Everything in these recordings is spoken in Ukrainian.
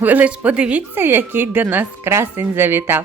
Ви лиш подивіться, який до нас красень завітав.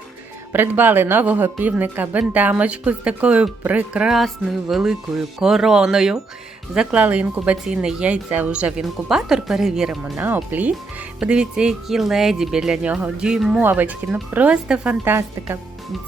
Придбали нового півника бентамочку з такою прекрасною великою короною. Заклали інкубаційне яйце вже в інкубатор, перевіримо на опліт. Подивіться, які леді біля нього, дюймовочки, ну просто фантастика.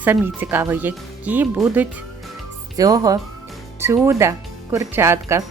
Самі цікаво, які будуть з цього чуда курчатка.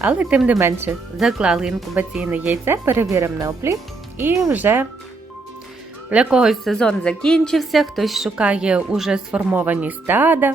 Але тим не менше, заклали інкубаційне яйце, перевіримо на опліт і вже для когось сезон закінчився, хтось шукає уже сформовані стада,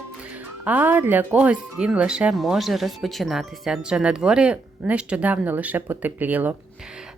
а для когось він лише може розпочинатися, адже на дворі нещодавно лише потепліло.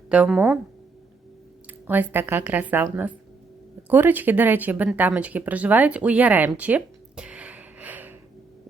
Тому ось така краса в нас. Курочки, до речі, бентамочки проживають у Яремчі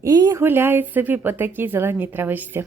і гуляють собі по такій зеленій травичці.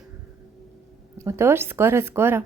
Отож, скоро-скоро